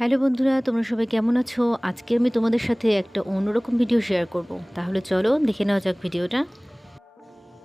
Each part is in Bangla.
হ্যালো বন্ধুরা, তোমরা সবাই কেমন আছো? আজকে আমি তোমাদের সাথে একটা অন্যরকম ভিডিও শেয়ার করব। তাহলে চলো দেখে নেওয়া যাক ভিডিওটা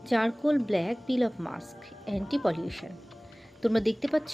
charcoal black peel off mask anti pollution. তোমরা দেখতে পাচ্ছ,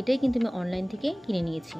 এটাই কিন্তু আমি অনলাইন থেকে কিনে নিয়েছি।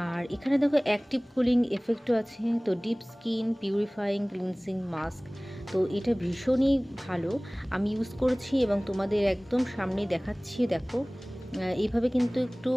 আর এখানে দেখো অ্যাক্টিভ কুলিং এফেক্টও আছে, তো deep skin purifying cleansing mask তো এটা ভীষণই ভালো। আমি ইউজ করেছি এবং তোমাদের একদম সামনে দেখাচ্ছি, দেখো। এইভাবে কিন্তু একটু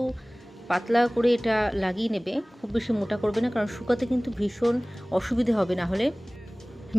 পাতলা করে এটা লাগিয়ে নেবে, খুব বেশি মোটা করবে না, কারণ শুকাতে কিন্তু ভীষণ অসুবিধে হবে না হলে।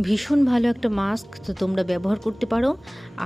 ভীষণ ভালো একটা মাস্ক তো তোমরা ব্যবহার করতে পারো।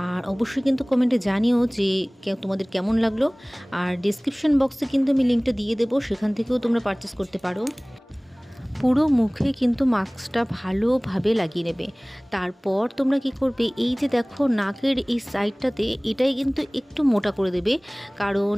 আর অবশ্যই কিন্তু কমেন্টে জানিও যে তোমাদের কেমন লাগল। আর ডিসক্রিপশন বক্সে কিন্তু আমি লিঙ্কটা দিয়ে দেবো, সেখান থেকেও তোমরা পারচেস করতে পারো। পুরো মুখে কিন্তু মাস্কটা ভালোভাবে লাগিয়ে নেবে। তারপর তোমরা কি করবে? এই যে দেখো, নাকের এই সাইডটাতে এটাই কিন্তু একটু মোটা করে দেবে। কারণ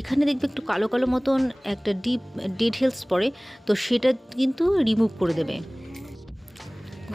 এখানে দেখবে একটু কালো কালো মতন একটা ডিপ, ডেড হেলস পড়ে, তো সেটা কিন্তু রিমুভ করে দেবে।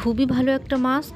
খুবই ভালো একটা মাস্ক।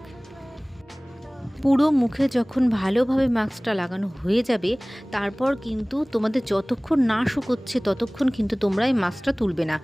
পুরো মুখে যখন ভালোভাবে মাস্কটা লাগানো হয়ে যাবে, তারপর কিন্তু তোমাদের যতক্ষণ না শুকোচ্ছে ততক্ষণ কিন্তু তোমরা এই মাস্কটা তুলবে না।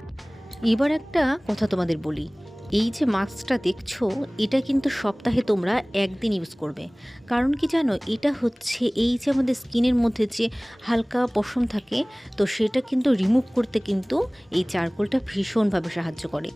এবার একটা কথা তোমাদের বলি। এই যে মাস্কটা দেখছ, এটা কিন্তু সপ্তাহে তোমরা একদিন ইউজ করবে। কারণ কি জানো, এটা হচ্ছে এই যে আমাদের স্কিনের মধ্যে যে হালকা পশম থাকে, তো সেটা কিন্তু রিমুভ করতে কিন্তু এই চারকোলটা ভীষণভাবে সাহায্য করে।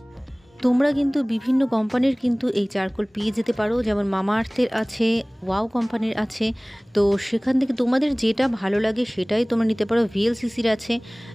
তোমরা কিন্তু বিভিন্ন কোম্পানির কিন্তু এই চারকোল পেয়ে যেতে পারো। যেমন মামা আর্থের আছে, ওয়াও কোম্পানির আছে। তো সেখান থেকে তোমাদের যেটা ভালো লাগে সেটাই তোমরা নিতে পারো। ভিএলসিসির আছে।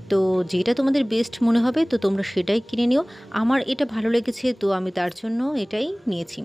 তো যেটা তোমাদের বেস্ট মনে হবে, তো তোমরা সেটাই কিনে নিও। আমার এটা ভালো লেগেছে, তো আমি তার জন্য এটাই নিয়েছি।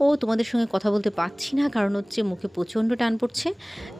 ও তোমাদের সঙ্গে কথা বলতে পারছি না, কারণ হচ্ছে মুখে প্রচণ্ড টান পড়ছে।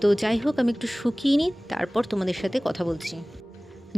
তো যাই হোক, আমি একটু শুকিয়ে নিই, তারপর তোমাদের সাথে কথা বলছি।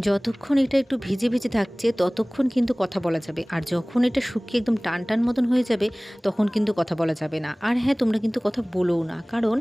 যতক্ষণ এটা একটু ভিজে ভিজে থাকছে, ততক্ষণ কিন্তু কথা বলা যাবে। আর যখন এটা শুকিয়ে একদম টান টান মতন হয়ে যাবে, তখন কিন্তু কথা বলা যাবে না। আর হ্যাঁ তোমরা কিন্তু কথা বলোও না। কারণ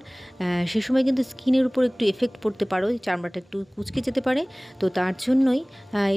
সে সময় কিন্তু স্কিনের উপর একটু এফেক্ট পড়তে পারো চামড়াটা একটু কুচকে যেতে পারে। তো তার জন্যই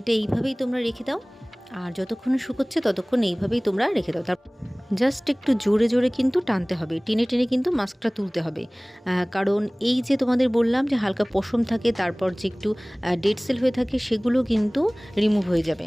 এটা এইভাবেই তোমরা রেখে দাও। আর যতক্ষণ শুকোচ্ছে, ততক্ষণ এইভাবেই তোমরা রেখে দাও। তার জাস্ট একটু জোরে জোরে কিন্তু টানতে হবে। টেনে টেনে কিন্তু মাস্কটা তুলতে হবে। কারণ এই যে তোমাদের বললাম যে হালকা পশম থাকে, তারপর যে একটু ডেড সেল হয়ে থাকে, সেগুলো কিন্তু রিমুভ হয়ে যাবে।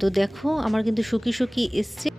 তো দেখো, আমার কিন্তু শুকি শুকি এসছে।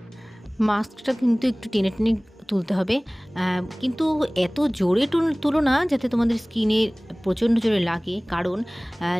মাস্কটা কিন্তু একটু টেনে টেনে তুলতে হবে। কিন্তু এত জোরে তুল- তুলো না, যাতে তোমাদের স্কিনে প্রচণ্ড জোরে লাগে। কারণ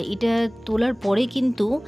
এটা তোলার পরে কিন্তু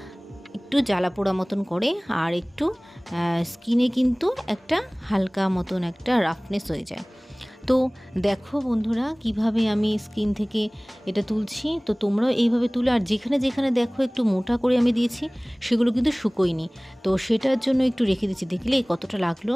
একটু জ্বালা পোড়া মতন করে আর একটু স্কিনে কিন্তু একটা হালকা মতন একটা রাফনেস হয়ে যায়। তো দেখো বন্ধুরা, কীভাবে আমি স্কিন থেকে এটা তুলছি। তো তোমরাও এইভাবে তুলে, আর যেখানে যেখানে দেখো একটু মোটা করে আমি দিয়েছি, সেগুলো কিন্তু শুকোয়নি। তো সেটার জন্য একটু রেখে দিচ্ছি। দেখলে কতটা লাগল?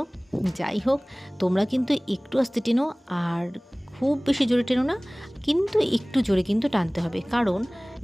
যাই হোক, তোমরা কিন্তু একটু আস্তে টেনো, আর খুব বেশি জোরে টেনো না, কিন্তু একটু জোরে কিন্তু টানতে হবে। কারণ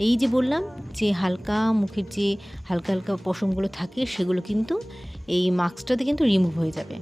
এই যে বললাম যে হালকা মুখের যে হালকা হালকা পশমগুলো থাকে সেগুলো কিন্তু এই মাস্কটাতে কিন্তু রিমুভ হয়ে যাবে।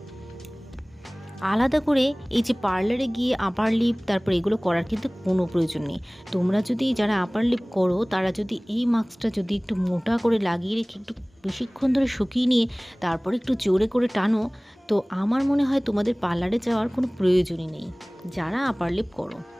আলাদা করে এই যে পার্লারে গিয়ে আপার লিপ তারপর এগুলো করার কিন্তু কোনো প্রয়োজন নেই। তোমরা যদি যারা আপার লিপ করো, তারা যদি এই মাস্কটা যদি একটু মোটা করে লাগিয়ে রেখে একটু বেশিক্ষণ ধরে শুকিয়ে নিয়ে তারপর একটু জোরে করে টানো, তো আমার মনে হয় তোমাদের পার্লারে যাওয়ার কোনো প্রয়োজনই নেই। যারা আপার লিপ করো।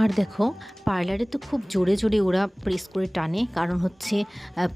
আর দেখো পার্লারে তো খুব জোরে জোরে ওরা প্রেস করে টানে। কারণ হচ্ছে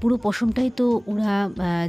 পুরো পশমটাই তো ওরা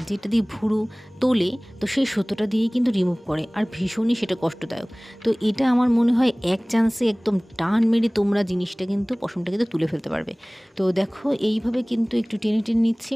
যেটা দিয়ে ভুরু তোলে, তো সেই সুতোটা দিয়েই কিন্তু রিমুভ করে। আর ভীষণই সেটা কষ্টদায়ক। তো এটা আমার মনে হয় এক চান্সে একদম টান মেরে তোমরা জিনিসটা কিন্তু পশমটা কিন্তু তুলে ফেলতে পারবে। তো দেখো, এইভাবে কিন্তু একটু টেনে টেনে নিচ্ছি।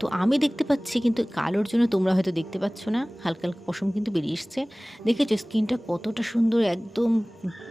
তো আমি দেখতে পাচ্ছি কিন্তু কালোর জন্য তোমরা হয়তো দেখতে পাচ্ছ না। হালকা হালকা পশম কিন্তু বেরিয়ে এসছে। দেখেছ, স্কিনটা কতটা সুন্দর, একদম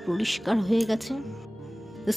পরিষ্কার হয়ে গেছে।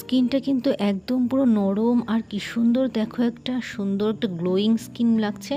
স্কিনটা কিন্তু একদম পুরো নরম আর কি সুন্দর। দেখো একটা সুন্দর একটা গ্লোয়িং স্কিন লাগছে।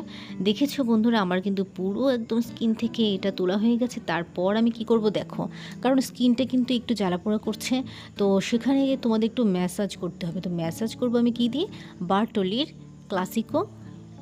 দেখেছ বন্ধুরা, আমার কিন্তু পুরো একদম স্কিন থেকে এটা তোলা হয়ে গেছে। তারপর আমি কি করব দেখো, কারণ স্কিনটা কিন্তু একটু জ্বালাপোড়া করছে। তো সেখানে তোমাদের একটু ম্যাসাজ করতে হবে। তো ম্যাসাজ করব আমি কি দিই? বার্টলির ক্লাসিকো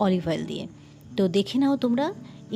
অলিভ অয়েল দিয়ে। তো দেখে নাও তোমরা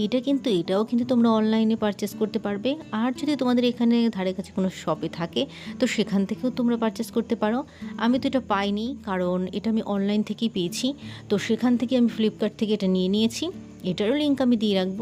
এটা কিন্তু, এটাও কিন্তু তোমরা অনলাইনে পারচেস করতে পারবে। আর যদি তোমাদের এখানে ধারে কাছে কোনো শপে থাকে, তো সেখান থেকেও তোমরা পারচেস করতে পারো। আমি তো এটা পাইনি, কারণ এটা আমি অনলাইন থেকেই পেয়েছি। তো সেখান থেকে আমি ফ্লিপকার্ট থেকে এটা নিয়ে নিয়েছি। এটারও লিঙ্ক আমি দিয়ে রাখব।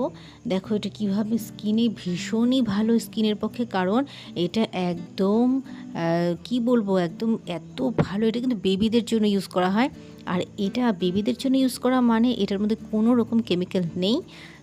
দেখো এটা কীভাবে স্কিনে ভীষণই ভালো স্কিনের পক্ষে, কারণ এটা একদম কি বলব, একদম এত ভালো, এটা কিন্তু বেবিদের জন্য ইউজ করা হয়। আর এটা বেবিদের জন্য ইউজ করা মানে এটার মধ্যে কোনো রকম কেমিক্যাল নেই।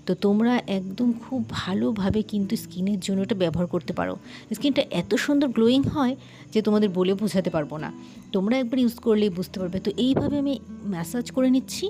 তো তোমরা একদম খুব ভালোভাবে কিন্তু স্কিনের জন্য এটা ব্যবহার করতে পারো। স্কিনটা এত সুন্দর গ্লোয়িং হয় যে তোমাদের বলে বোঝাতে পারব না। তোমরা একবার ইউজ করলেই বুঝতে পারবে। তো এইভাবে আমি ম্যাসাজ করে নিচ্ছি।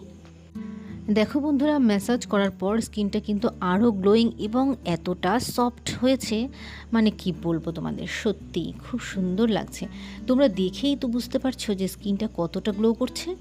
দেখো বন্ধুরা ম্যাসাজ করার পর স্কিনটা কিন্তু আরও গ্লোয়িং এবং এতটা সফট হয়েছে। মানে কি বলব তোমাদের, সত্যি খুব সুন্দর লাগছে। তোমরা দেখেই তো বুঝতে পারছ যে স্কিনটা কতটা গ্লো করছে।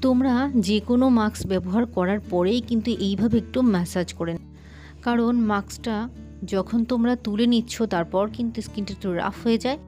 তোমরা যে কোনো মাস্ক ব্যবহার করার পরেই কিন্তু এইভাবে একটু ম্যাসাজ করে নাও। কারণ মাস্কটা যখন তোমরা তুলে নিচ্ছ, তারপর কিন্তু স্কিনটা একটু রাফ হয়ে যায়।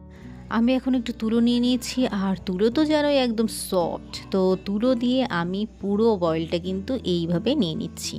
আমি এখন একটু তুলো নিয়ে নিয়েছি, আর তুলো তো জানোই একদম সফট তো তুলো দিয়ে আমি পুরো বয়েলটা কিন্তু এইভাবে নিয়ে নিচ্ছি।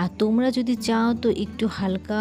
আর তোমরা যদি চাও তো একটু হালকা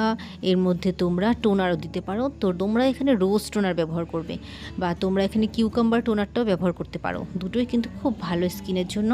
এর মধ্যে তোমরা টোনারও দিতে পারো। তো তোমরা এখানে রোজ টোনার ব্যবহার করবে, বা তোমরা এখানে কিউকাম্বার টোনারটাও ব্যবহার করতে পারো। দুটোই কিন্তু খুব ভালো স্কিনের জন্য।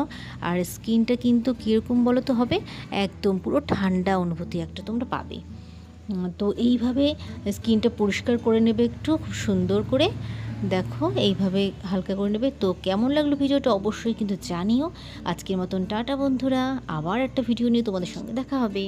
আর স্কিনটা কিন্তু কীরকম বলো তো হবে? একদম পুরো ঠান্ডা অনুভূতি একটা তোমরা পাবে। তো এইভাবে স্কিনটা পরিষ্কার করে নেবে একটু, খুব সুন্দর করে। দেখো, এইভাবে হালকা করে নেবে। তো কেমন লাগল ভিডিওটা অবশ্যই কিন্তু জানিও। আজকের মতন টাটা বন্ধুরা, আবার একটা ভিডিও নিয়ে তোমাদের সঙ্গে দেখা হবে।